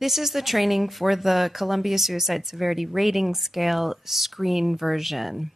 This is the training for the Columbia Suicide Severity Rating Scale screen version.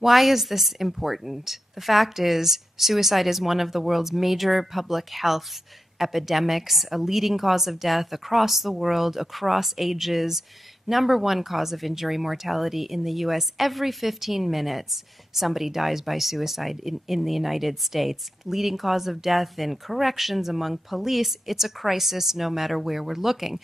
Why is this important? The fact is, suicide is one of the world's major public health epidemics, a leading cause of death across the world, across ages, number one cause of injury mortality in the US. Every 15 minutes, somebody dies by suicide in, in the United States. Leading cause of death in corrections among police. It's a crisis no matter where we're looking.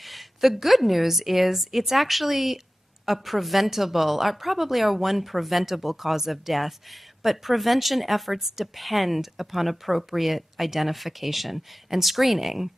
The good news is it's actually a preventable, or probably our one preventable cause of death. But prevention efforts depend upon appropriate identification and screening.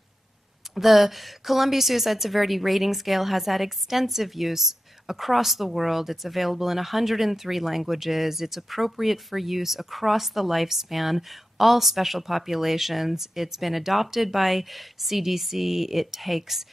The Columbia Suicide Severity Rating Scale has had extensive use across the world. It's available in 103 languages. It's appropriate for use across the lifespan, all special populations. It's been adopted by CDC. It takes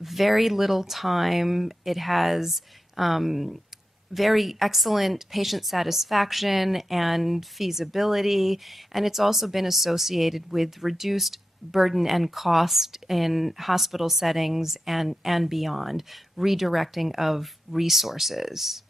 very little time. It has um, very excellent patient satisfaction and feasibility, and it's also been associated with reduced burden and cost in hospital settings and, and beyond, redirecting of resources.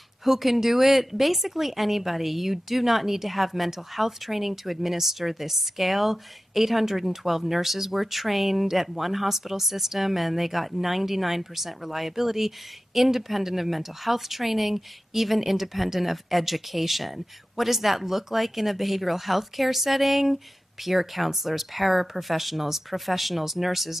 Who can do it? Basically, anybody. You do not need to have mental health training to administer this scale. 812 nurses were trained at one hospital system and they got 99% reliability, independent of mental health training, even independent of education. What does that look like in a behavioral health care setting? Peer counselors, paraprofessionals, professionals, nurses,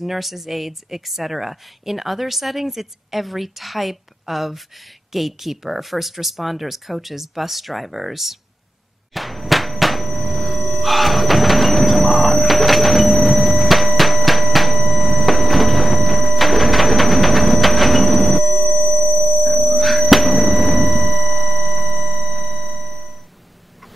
nurses' aides, etc. In other settings, it's every type of gatekeeper, first responders, coaches, bus drivers. Come on.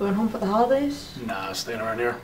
Going home for the holidays? Nah, staying around here.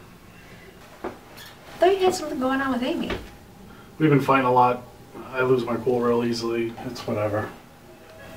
I thought you had something going on with Amy. We've been fighting a lot. I lose my cool real easily. It's whatever.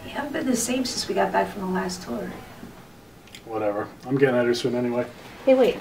You haven't been the same since we got back from the last tour. Whatever. I'm getting at her soon anyway. Hey, wait.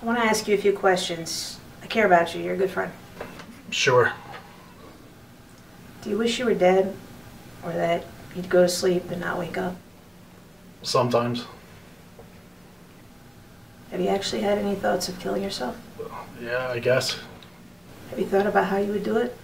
I want to ask you a few questions. I care about you. You're a good friend. Sure. Do you wish you were dead? Or that you'd go to sleep and not wake up? Sometimes. Have you actually had any thoughts of killing yourself? Yeah, I guess. Have you thought about how you would do it?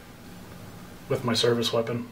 With my service weapon.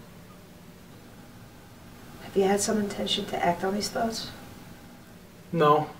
Have you had some intention to act on these thoughts? No.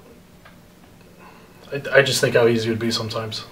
I, I just think how easy it would be sometimes.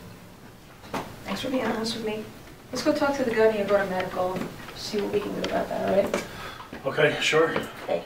Thanks for being honest with me. Let's go talk to the gunny and go to medical, see what we can do about that, alright? Okay, sure. Hey.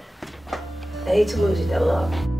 I hate to lose you, that love.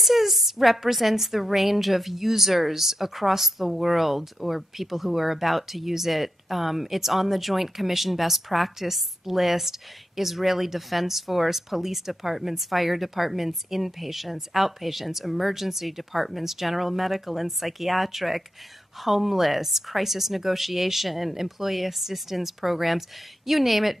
This is represents the range of users across the world, or people who are about to use it. Um, it's on the Joint Commission best practice list. Israeli Defense Force, police departments, fire departments, inpatients, outpatients, emergency departments, general medical and psychiatric, homeless, crisis negotiation, employee assistance programs, you name it,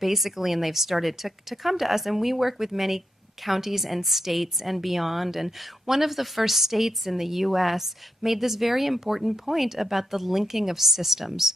basically. And they've started to, to come to us. And we work with many counties and states and beyond. And one of the first states in the US made this very important point about the linking of systems.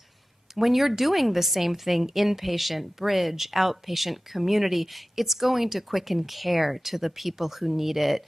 When you're doing the same thing, inpatient, bridge, outpatient, community, it's going to quicken care to the people who need it.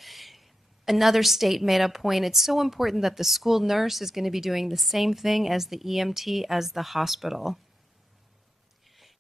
Another state made a point it's so important that the school nurse is going to be doing the same thing as the EMT as the hospital.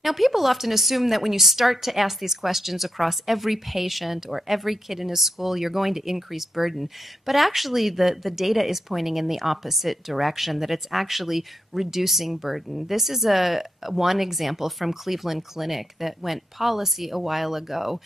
Now, people often assume that when you start to ask these questions across every patient or every kid in a school, you're going to increase burden. But actually, the, the data is pointing in the opposite direction, that it's actually reducing burden. This is a one example from Cleveland Clinic that went policy a while ago.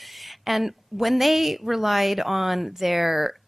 And when they relied on their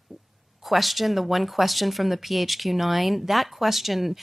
question, the one question from the PHQ-9, that question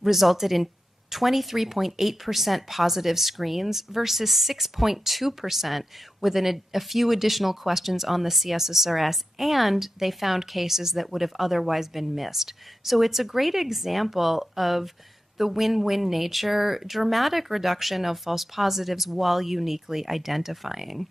resulted in 23.8% positive screens versus 6.2% within a, a, few additional questions on the CSSRS, and they found cases that would have otherwise been missed. So it's a great example of the win win nature, dramatic reduction of false positives while uniquely identifying.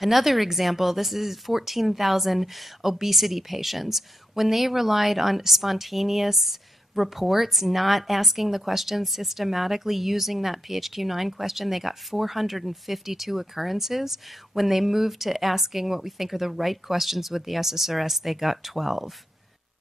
Another example this is 14,000 obesity patients. When they relied on spontaneous reports, not asking the questions systematically, using that PHQ 9 question, they got 452 occurrences. When they moved to asking what we think are the right questions with the SSRS, they got 12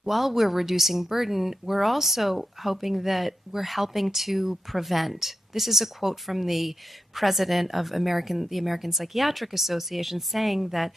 while we're reducing burden, we're also hoping that we're helping to prevent. This is a quote from the president of American, the American Psychiatric Association saying that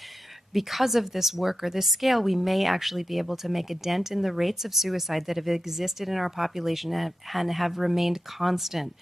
because of this work or this scale, we may actually be able to make a dent in the rates of suicide that have existed in our population and have remained constant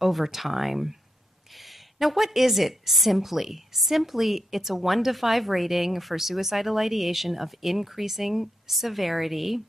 over time. Now, what is it simply? Simply, it's a one to five rating for suicidal ideation of increasing severity.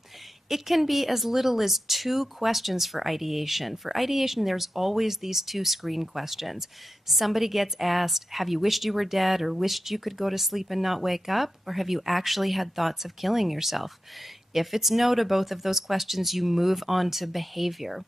It can be as little as two questions for ideation. For ideation, there's always these two screen questions. Somebody gets asked, Have you wished you were dead, or wished you could go to sleep and not wake up, or have you actually had thoughts of killing yourself? If it's no to both of those questions, you move on to behavior.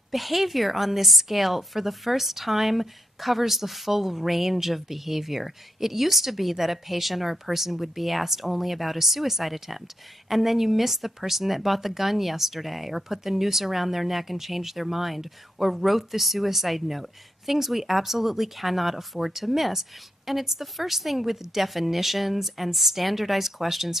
Behavior on this scale, for the first time, covers the full range of behavior. It used to be that a patient or a person would be asked only about a suicide attempt, and then you miss the person that bought the gun yesterday, or put the noose around their neck and changed their mind, or wrote the suicide note. Things we absolutely cannot afford to miss. And it's the first thing with definitions and standardized questions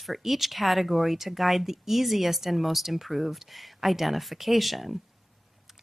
for each category to guide the easiest and most improved identification.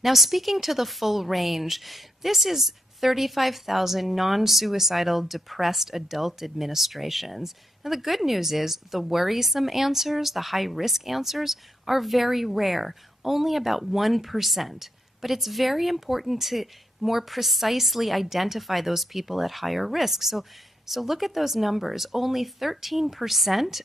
Now, speaking to the full range, this is 35,000 non suicidal depressed adult administrations. Now, the good news is the worrisome answers, the high risk answers, are very rare, only about 1%. But it's very important to more precisely identify those people at higher risk. So, so look at those numbers. Only 13%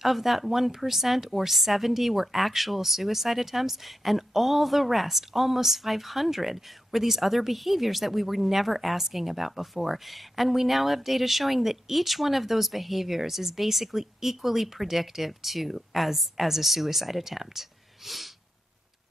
of that 1% or 70 were actual suicide attempts, and all the rest, almost 500, were these other behaviors that we were never asking about before. And we now have data showing that each one of those behaviors is basically equally predictive to as as a suicide attempt.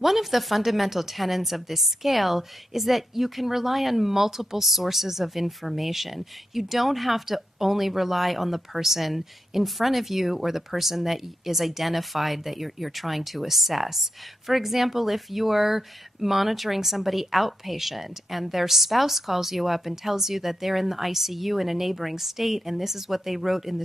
One of the fundamental tenets of this scale is that you can rely on multiple sources of information. You don't have to only rely on the person in front of you or the person that is identified that you're, you're trying to assess. For example, if you're monitoring somebody outpatient and their spouse calls you up and tells you that they're in the ICU in a neighboring state and this is what they wrote in the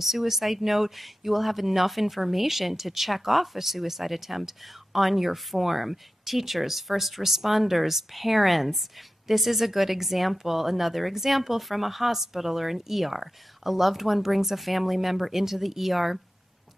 suicide note, you will have enough information to check off a suicide attempt on your form. Teachers, first responders, parents. This is a good example, another example from a hospital or an ER. A loved one brings a family member into the ER.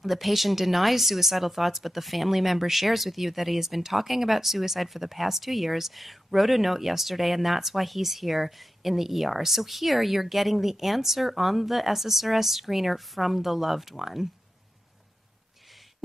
The patient denies suicidal thoughts, but the family member shares with you that he has been talking about suicide for the past two years, wrote a note yesterday, and that's why he's here in the ER. So here you're getting the answer on the SSRS screener from the loved one.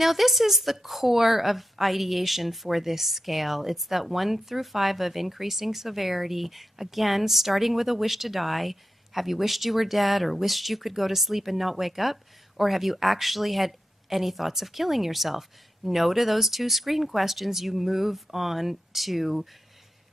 Now, this is the core of ideation for this scale. It's that one through five of increasing severity. Again, starting with a wish to die. Have you wished you were dead or wished you could go to sleep and not wake up? Or have you actually had any thoughts of killing yourself? No to those two screen questions. You move on to,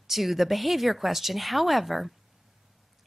to the behavior question. However,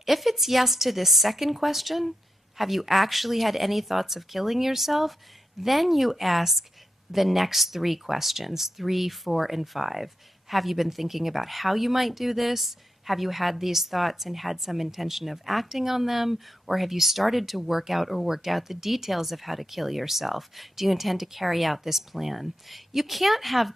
if it's yes to this second question, have you actually had any thoughts of killing yourself? Then you ask the next three questions three, four, and five. Have you been thinking about how you might do this? Have you had these thoughts and had some intention of acting on them? Or have you started to work out or worked out the details of how to kill yourself? Do you intend to carry out this plan? You can't have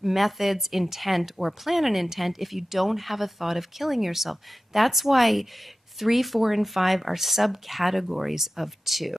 methods, intent, or plan an intent if you don't have a thought of killing yourself. That's why three, four, and five are subcategories of two.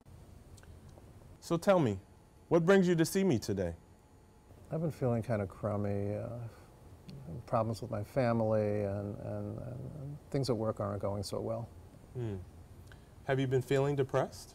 So tell me, what brings you to see me today? I've been feeling kind of crummy, uh, problems with my family, and, and, and, things at work aren't going so well. Hmm. Have you been feeling depressed?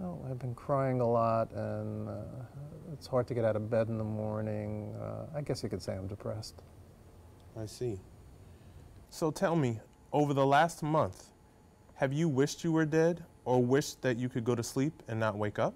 No, I've been crying a lot, and uh, it's hard to get out of bed in the morning. Uh, I guess you could say I'm depressed. I see. So tell me, over the last month, have you wished you were dead or wished that you could go to sleep and not wake up?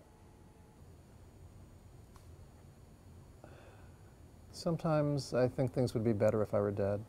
Sometimes I think things would be better if I were dead.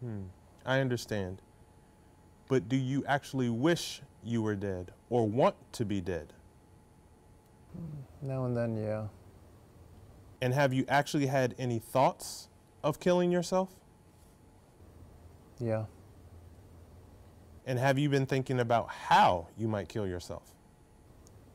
Hmm. I understand. But do you actually wish you were dead or want to be dead? Now and then, yeah. And have you actually had any thoughts of killing yourself? Yeah. And have you been thinking about how you might kill yourself?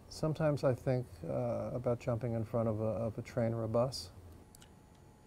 Sometimes I think uh, about jumping in front of a, of a train or a bus.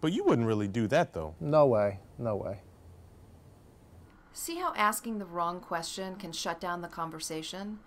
But you wouldn't really do that though. No way, no way. See how asking the wrong question can shut down the conversation?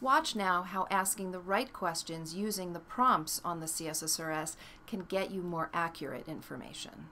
Watch now how asking the right questions using the prompts on the CSSRS can get you more accurate information.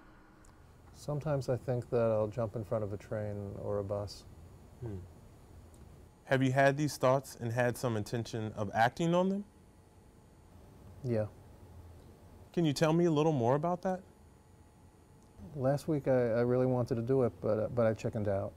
Sometimes I think that I'll jump in front of a train or a bus. Hmm. Have you had these thoughts and had some intention of acting on them? Yeah. Can you tell me a little more about that? Last week I, I really wanted to do it, but, uh, but I chickened out.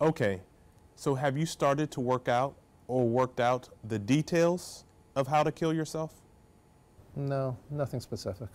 Okay, so have you started to work out or worked out the details of how to kill yourself? No, nothing specific.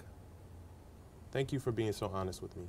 Thank you for being so honest with me.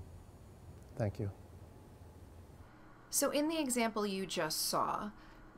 Thank you. So, in the example you just saw,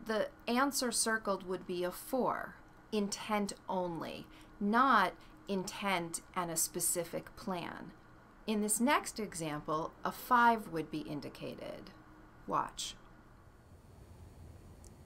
the answer circled would be a 4, intent only, not intent and a specific plan. In this next example, a 5 would be indicated. Watch.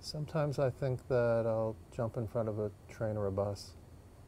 Sometimes I think that I'll jump in front of a train or a bus.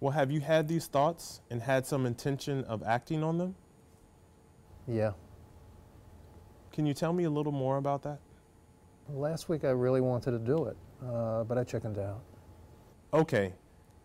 Well, have you had these thoughts and had some intention of acting on them? Yeah. Can you tell me a little more about that? Last week I really wanted to do it, uh, but I chickened out. Okay,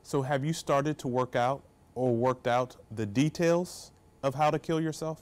so have you started to work out or worked out the details of how to kill yourself?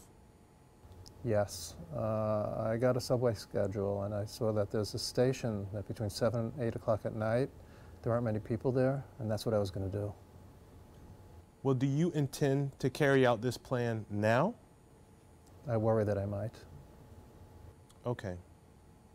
Yes. Uh, I got a subway schedule and I saw that there's a station that between 7 and 8 o'clock at night, there aren't many people there, and that's what I was going to do. Well, do you intend to carry out this plan now? I worry that I might. Okay.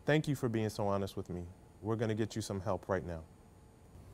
Thank you for being so honest with me. We're going to get you some help right now.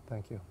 Thank you.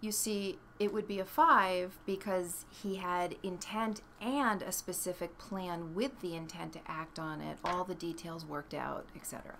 You see, it would be a 5 because he had intent and a specific plan with the intent to act on it, all the details worked out, etc.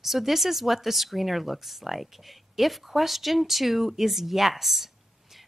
So, this is what the screener looks like. If question two is yes,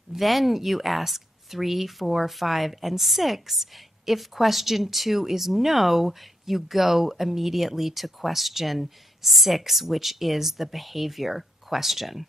then you ask three, four, five, and six. If question two is no, you go immediately to question six, which is the behavior question.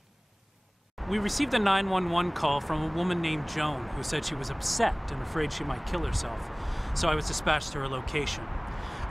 We received a 911 call from a woman named Joan who said she was upset and afraid she might kill herself, so I was dispatched to her location.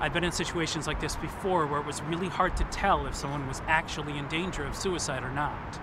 I've been in situations like this before where it was really hard to tell if someone was actually in danger of suicide or not.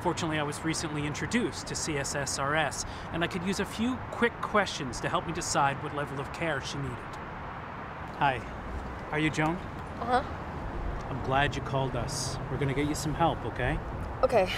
Fortunately, I was recently introduced to CSSRS, and I could use a few quick questions to help me decide what level of care she needed. Hi, are you Joan? Uh huh. I'm glad you called us. We're gonna get you some help, okay? Okay.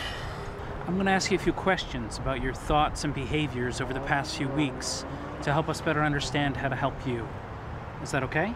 I'm going to ask you a few questions about your thoughts and behaviors over the past few weeks to help us better understand how to help you. Is that okay?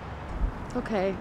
Okay.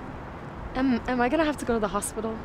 Am Am I gonna have to go to the hospital?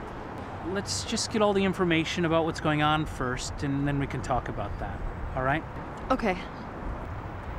Let's just get all the information about what's going on first, and then we can talk about that. All right? Okay.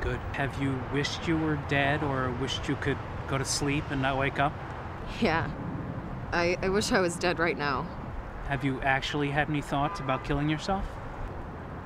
Good. Have you wished you were dead or wished you could go to sleep and not wake up? Yeah. I I wish I was dead right now. Have you actually had any thoughts about killing yourself?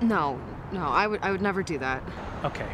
No, no, I would I would never do that. Okay.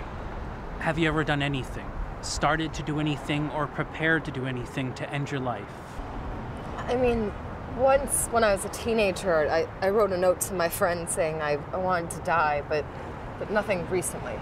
Have you ever done anything? Started to do anything or prepared to do anything to end your life? I mean, once when I was a teenager, I, I wrote a note to my friend saying I, I wanted to die, but but nothing recently.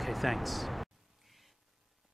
Okay, thanks.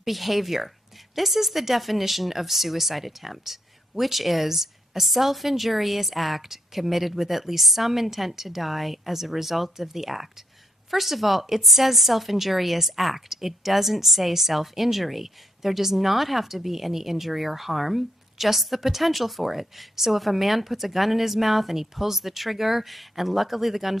Behavior. This is the definition of suicide attempt, which is a self injurious act committed with at least some intent to die as a result of the act. First of all, it says self injurious act. It doesn't say self injury. There does not have to be any injury or harm, just the potential for it. So if a man puts a gun in his mouth and he pulls the trigger, and luckily the gun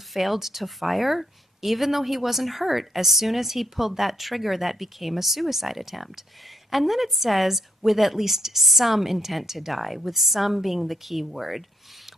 failed to fire, even though he wasn't hurt, as soon as he pulled that trigger, that became a suicide attempt. And then it says, with at least some intent to die, with some being the key word.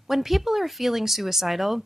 When people are feeling suicidal,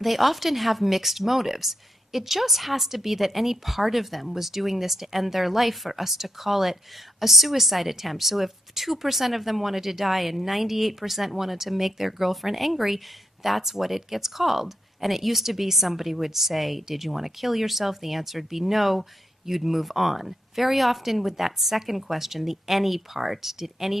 they often have mixed motives. It just has to be that any part of them was doing this to end their life for us to call it a suicide attempt. So if 2% of them wanted to die and 98% wanted to make their girlfriend angry, that's what it gets called. And it used to be somebody would say, Did you want to kill yourself? The answer would be no. You'd move on. Very often, with that second question, the any part, did any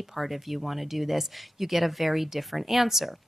part of you want to do this? You get a very different answer.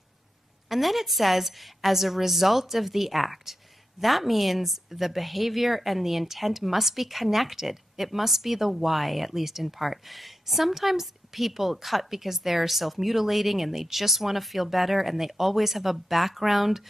And then it says, as a result of the act. That means the behavior and the intent must be connected. It must be the why, at least in part. Sometimes people cut because they're self mutilating and they just want to feel better and they always have a background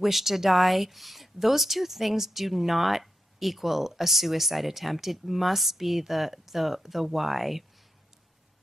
wish to die. Those two things do not equal a suicide attempt. It must be the the the why.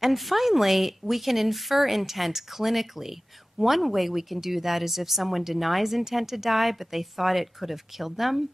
And finally, we can infer intent clinically. One way we can do that is if someone denies intent to die, but they thought it could have killed them.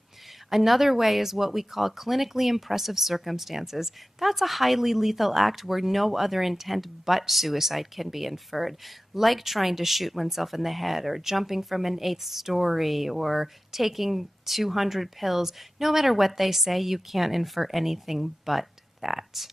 Another way is what we call clinically impressive circumstances. That's a highly lethal act where no other intent but suicide can be inferred, like trying to shoot oneself in the head, or jumping from an eighth story, or taking 200 pills. No matter what they say, you can't infer anything but that.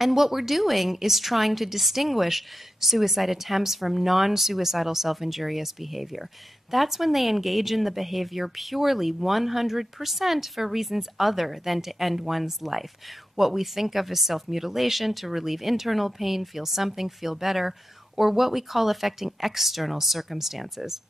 And what we're doing is trying to distinguish suicide attempts from non suicidal self injurious behavior. That's when they engage in the behavior purely 100% for reasons other than to end one's life. What we think of as self mutilation to relieve internal pain, feel something, feel better, or what we call affecting external circumstances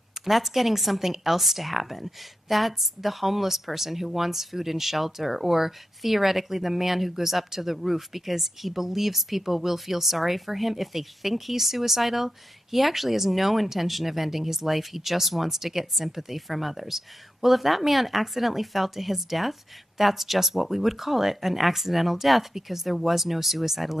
that's getting something else to happen. That's the homeless person who wants food and shelter, or theoretically, the man who goes up to the roof because he believes people will feel sorry for him if they think he's suicidal. He actually has no intention of ending his life. He just wants to get sympathy from others. Well, if that man accidentally fell to his death, that's just what we would call it an accidental death because there was no suicidal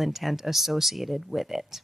intent associated with it.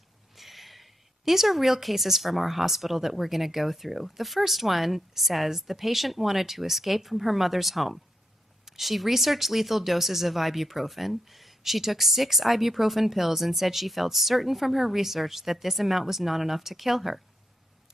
These are real cases from our hospital that we're going to go through. The first one says the patient wanted to escape from her mother's home. She researched lethal doses of ibuprofen. She took six ibuprofen pills and said she felt certain from her research that this amount was not enough to kill her.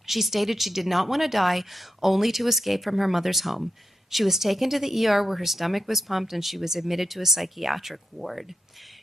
She stated she did not want to die, only to escape from her mother's home. She was taken to the ER where her stomach was pumped and she was admitted to a psychiatric ward.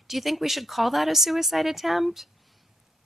Do you think we should call that a suicide attempt?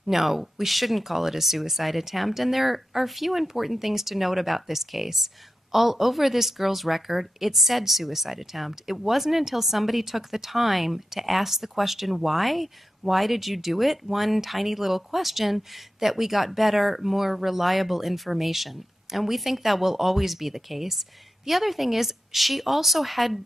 No, we shouldn't call it a suicide attempt, and there are a few important things to note about this case. All over this girl's record, it said suicide attempt. It wasn't until somebody took the time to ask the question, why? Why did you do it? One tiny little question that we got better, more reliable information. And we think that will always be the case. The other thing is, she also had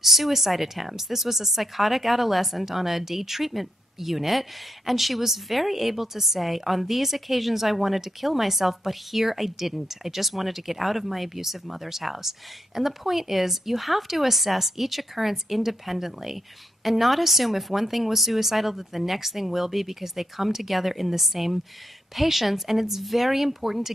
suicide attempts. This was a psychotic adolescent on a day treatment unit. And she was very able to say, on these occasions, I wanted to kill myself, but here I didn't. I just wanted to get out of my abusive mother's house. And the point is, you have to assess each occurrence independently and not assume if one thing was suicidal that the next thing will be because they come together in the same patients. And it's very important to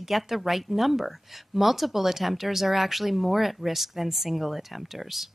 get the right number. Multiple attempters are actually more at risk than single attempters.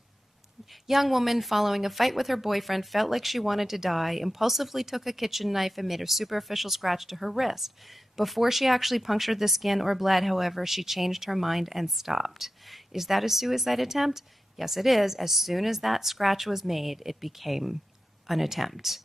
Young woman following a fight with her boyfriend felt like she wanted to die, impulsively took a kitchen knife and made a superficial scratch to her wrist. Before she actually punctured the skin or bled, however, she changed her mind and stopped. Is that a suicide attempt? Yes, it is. As soon as that scratch was made, it became an attempt.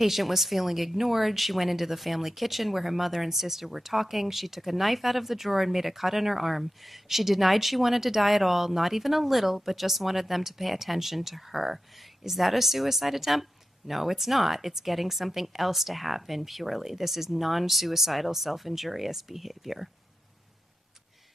Patient was feeling ignored. She went into the family kitchen where her mother and sister were talking. She took a knife out of the drawer and made a cut on her arm. She denied she wanted to die at all, not even a little, but just wanted them to pay attention to her. Is that a suicide attempt? No, it's not. It's getting something else to happen purely. This is non suicidal, self injurious behavior.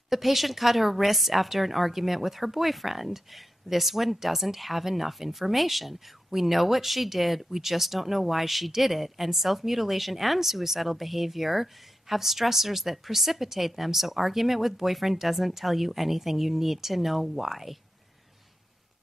The patient cut her wrists after an argument with her boyfriend. This one doesn't have enough information. We know what she did, we just don't know why she did it. And self mutilation and suicidal behavior have stressors that precipitate them, so argument with boyfriend doesn't tell you anything. You need to know why.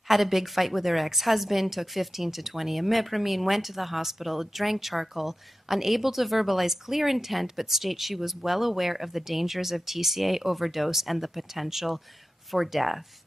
Had a big fight with her ex husband, took 15 to 20 imipramine, went to the hospital, drank charcoal, unable to verbalize clear intent, but state she was well aware of the dangers of TCA overdose and the potential for death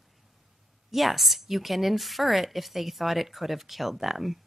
yes, you can infer it if they thought it could have killed them.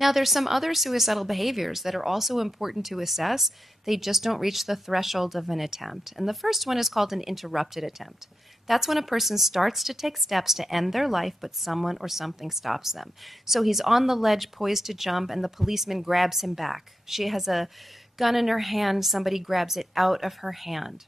Now, there's some other suicidal behaviors that are also important to assess. They just don't reach the threshold of an attempt. And the first one is called an interrupted attempt. That's when a person starts to take steps to end their life, but someone or something stops them. So he's on the ledge, poised to jump, and the policeman grabs him back. She has a gun in her hand, somebody grabs it out of her hand.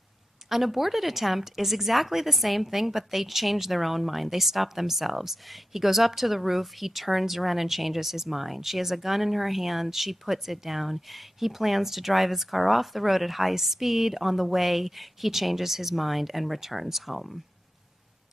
An aborted attempt is exactly the same thing, but they change their own mind. They stop themselves. He goes up to the roof, he turns around and changes his mind. She has a gun in her hand, she puts it down. He plans to drive his car off the road at high speed. On the way, he changes his mind and returns home.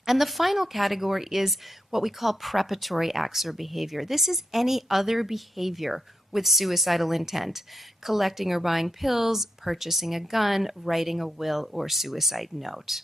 And the final category is what we call preparatory acts or behavior. This is any other behavior with suicidal intent collecting or buying pills, purchasing a gun, writing a will or suicide note.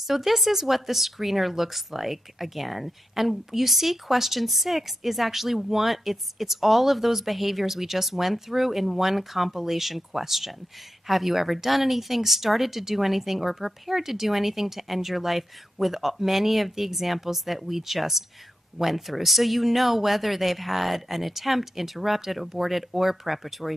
So, this is what the screener looks like again. And you see, question six is actually one, it's, it's all of those behaviors we just went through in one compilation question. Have you ever done anything, started to do anything, or prepared to do anything to end your life with many of the examples that we just went through. So you know whether they've had an attempt, interrupted, aborted, or preparatory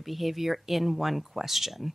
behavior in one question.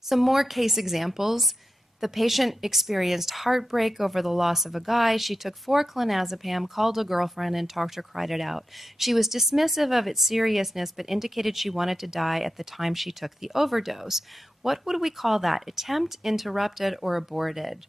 Some more case examples. The patient experienced heartbreak over the loss of a guy. She took four clonazepam, called a girlfriend, and talked her cried it out. She was dismissive of its seriousness, but indicated she wanted to die at the time she took the overdose. What would we call that? Attempt, interrupted, or aborted?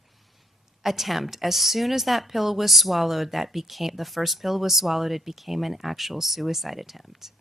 Attempt as soon as that pill was swallowed that became the first pill was swallowed it became an actual suicide attempt.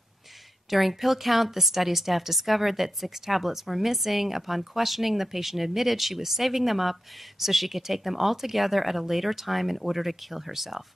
During pill count the study staff discovered that six tablets were missing. Upon questioning the patient admitted she was saving them up so she could take them all together at a later time in order to kill herself.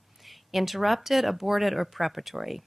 Interrupted aborted or preparatory?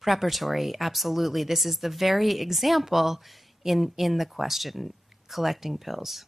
Preparatory absolutely. This is the very example in in the question collecting pills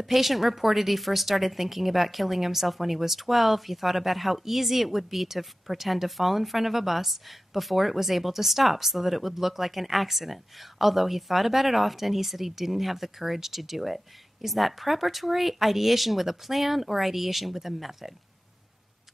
the patient reported he first started thinking about killing himself when he was 12. He thought about how easy it would be to f- pretend to fall in front of a bus before it was able to stop so that it would look like an accident. Although he thought about it often, he said he didn't have the courage to do it. Is that preparatory ideation with a plan or ideation with a method?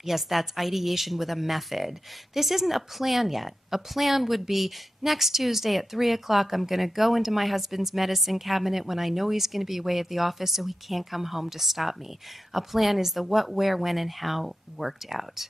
Yes, that's ideation with a method. This isn't a plan yet. A plan would be next Tuesday at three o'clock, I'm going to go into my husband's medicine cabinet when I know he's going to be away at the office so he can't come home to stop me. A plan is the what, where, when, and how worked out.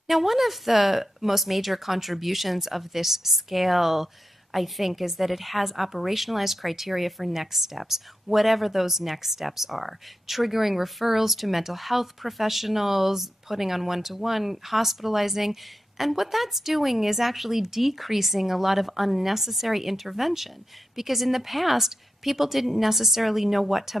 Now, one of the most major contributions of this scale I think, is that it has operationalized criteria for next steps, whatever those next steps are. Triggering referrals to mental health professionals, putting on one to one, hospitalizing. And what that's doing is actually decreasing a lot of unnecessary intervention because in the past, people didn't necessarily know what to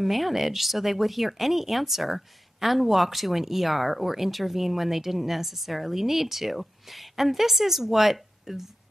manage, so they would hear any answer and walk to an ER or intervene when they didn't necessarily need to. And this is what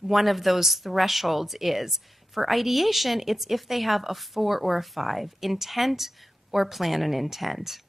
one of those thresholds is. For ideation, it's if they have a four or a five, intent or plan and intent.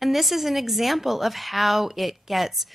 And this is an example of how it gets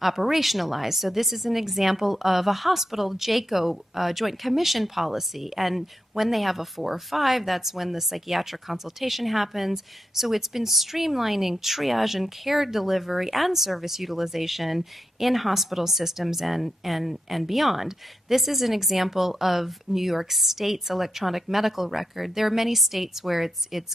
operationalized. So this is an example of a hospital JCAHO uh, Joint Commission policy, and when they have a four or five, that's when the psychiatric consultation happens. So it's been streamlining triage and care delivery and service utilization in hospital systems and, and, and beyond. This is an example of New York State's electronic medical record. There are many states where it's, it's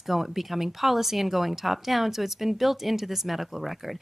going, becoming policy and going top down, so it's been built into this medical record.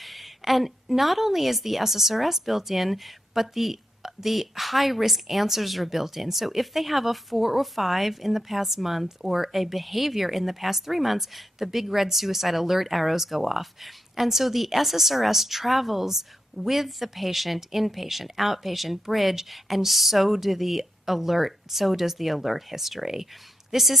And not only is the SSRS built in, but the the high risk answers are built in. So if they have a four or five in the past month or a behavior in the past three months, the big red suicide alert arrows go off. And so the SSRS travels with the patient, inpatient, outpatient, bridge, and so do the alert, so does the alert history. This is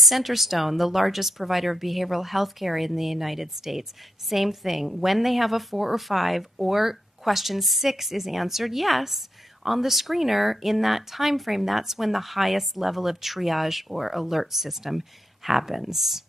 Centerstone, the largest provider of behavioral health care in the United States. Same thing. When they have a four or five or question six is answered yes, on the screener in that time frame, that's when the highest level of triage or alert system happens.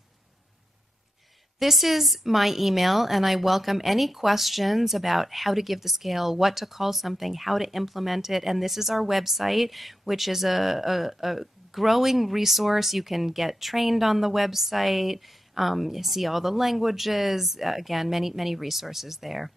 This is my email, and I welcome any questions about how to give the scale, what to call something, how to implement it. And this is our website, which is a, a, a growing resource. You can get trained on the website, um, you see all the languages, uh, again, many, many resources there.